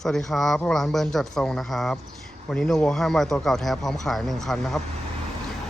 สวัสดีครับ พวกร้านเบิร์นจัดทรงนะครับ วันนี้โนโวห้าใบตัวเก่าแท้พร้อมขายหนึ่งคันนะครับ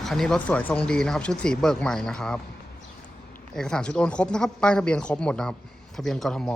คันนี้รถสวยทรงดีนะครับ ชุดสีเบิกใหม่นะครับ เอกสารชุดโอนครบนะครับ ป้ายทะเบียนครบหมดนะครับ ทะเบียนกทม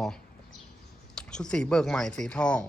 ชุดสีเบิกใหม่สีทอง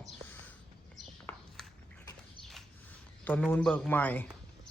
ตัวนูนเบิกใหม่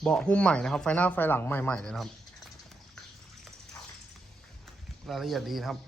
เบาะหุ้มใหม่นะครับ ไฟหน้าไฟหลังใหม่ๆเลยนะครับ รายละเอียดดีนะครับ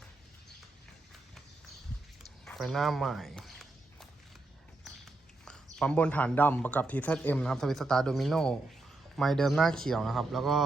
ไฟหน้าใหม่ ปั๊มบนฐานดำประกับ TZM นะครับสวิตสตาร์โดมิโนไม้เดิมหน้าเขียวนะครับ แล้วก็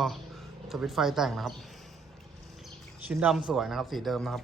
สวิตไฟแต่งนะครับ ชิ้นดำสวยนะครับ สีเดิมนะครับ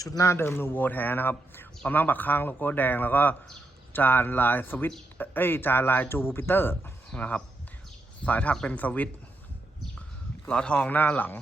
ชุดหน้าเดิมนูโวแท้นะครับปั๊มนั่งปักข้างโลโก้แดงแล้วก็จานลายสวิตเอ้ยจานลายจูบูปิเตอร์นะครับ สายถักเป็นสวิตล้อทองหน้าหลัง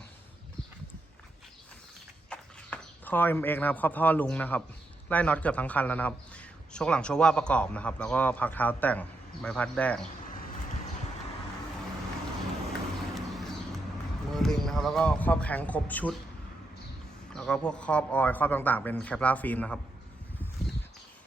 ท่อ MX นะครับครอบท่อลุงนะครับ ไล่น็อตเกือบทั้งคันแล้วนะครับโชคหลังโชว่าประกอบนะครับ แล้วก็พักเท้าแต่งใบพัดแดงมือลิงนะครับแล้วก็ครอบแข้งครบชุด แล้วก็พวกครอบออยครอบต่างๆ เป็นแคปลาฟิล์มนะครับ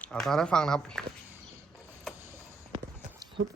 เอาตาได้ฟังนะครับฮึบ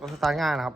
รถสตาร์ทง่ายนะครับ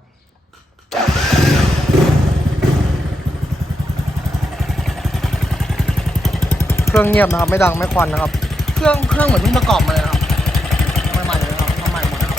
เครื่องเงียบนะครับ ไม่ดังไม่ควันนะครับ เครื่องเครื่องเหมือนเพิ่งประกอบมาเลยครับใหม่ๆเลยครับทำใหม่หมดครับ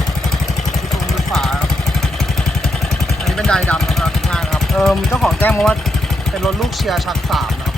ชุดตรงชุดฝาครับอันนี้เป็นไดดำนะครับง่ายนครับเออเจ้าของแจ้งมาว่าเป็นรถลูกเชียร์ชักสามนะครับ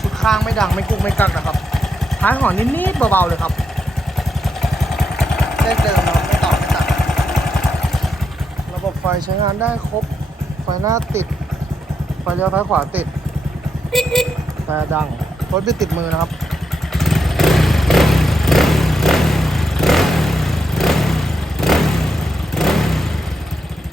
ชุดข้างไม่ดังไม่กุกไม่กักนะครับท้ายหอนนิดๆเบาๆเลยครับได้เดิมนะครับไม่ต่อไม่ตัดระบบไฟใช้งานได้ครบ ไฟหน้าติด ไฟเลี้ยวซ้ายขวาติด แต่ดัง รถไม่ติดมือนะครับ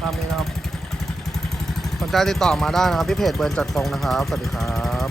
ตามนี้นะครับ สนใจติดต่อมาได้นะครับที่เพจเบิร์นจัดทรงนะครับ สวัสดีครับ